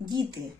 Діти,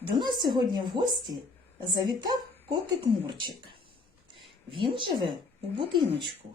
до нас сьогодні в гості завітав котик Мурчик. Він живе у будиночку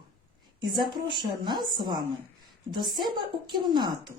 і запрошує нас з вами до себе у кімнату,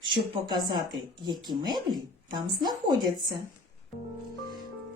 щоб показати, які меблі там знаходяться.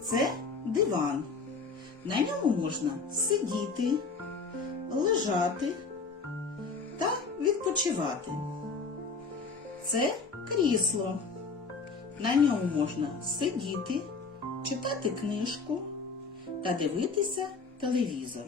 Це диван. На ньому можна сидіти, лежати та відпочивати. Це крісло. На ньому можна сидіти, читати книжку та дивитися телевізор.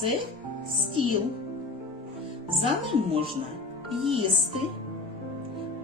Це стіл. За ним можна їсти,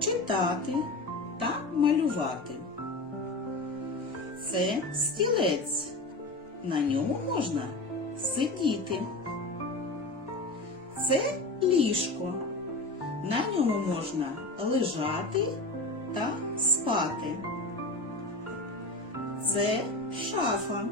читати та малювати. Це стілець. На ньому можна сидіти. Це ліжко. На ньому можна лежати спати. Це шафа.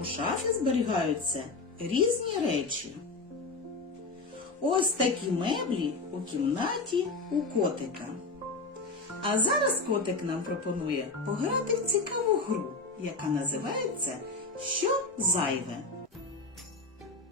У шафі зберігаються різні речі. Ось такі меблі у кімнаті у котика. А зараз котик нам пропонує пограти в цікаву гру, яка називається Що зайве.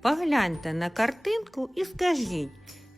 Погляньте на картинку і скажіть,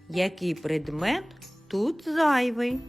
який предмет тут зайвий.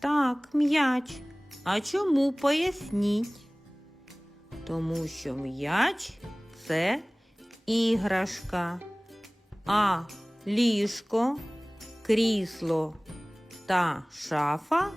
Так, м'яч. А чому поясніть? Тому що м'яч це іграшка, а ліжко, крісло та шафа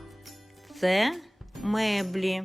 це меблі.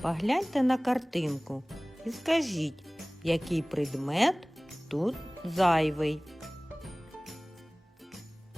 Погляньте на картинку і скажіть, який предмет тут зайвий.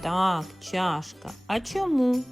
Так, чашка. А чому?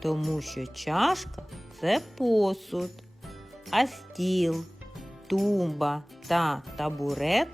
Тому що чашка це посуд, а стіл, тумба та табурет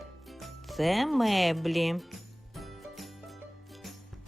це меблі.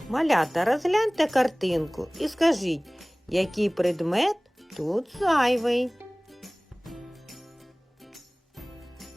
Малята, розгляньте картинку і скажіть, який предмет тут зайвий.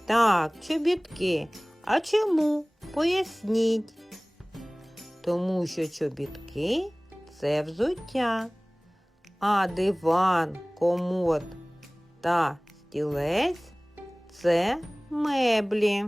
Так, чобітки. А чому? Поясніть. Тому що чобітки це взуття, а диван, комод та стілець це меблі.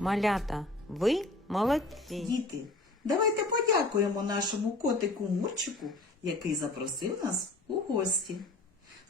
Малята, ви молодці. Діти, давайте подякуємо нашому котику Мурчику, який запросив нас у гості.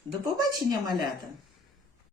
До побачення, малята!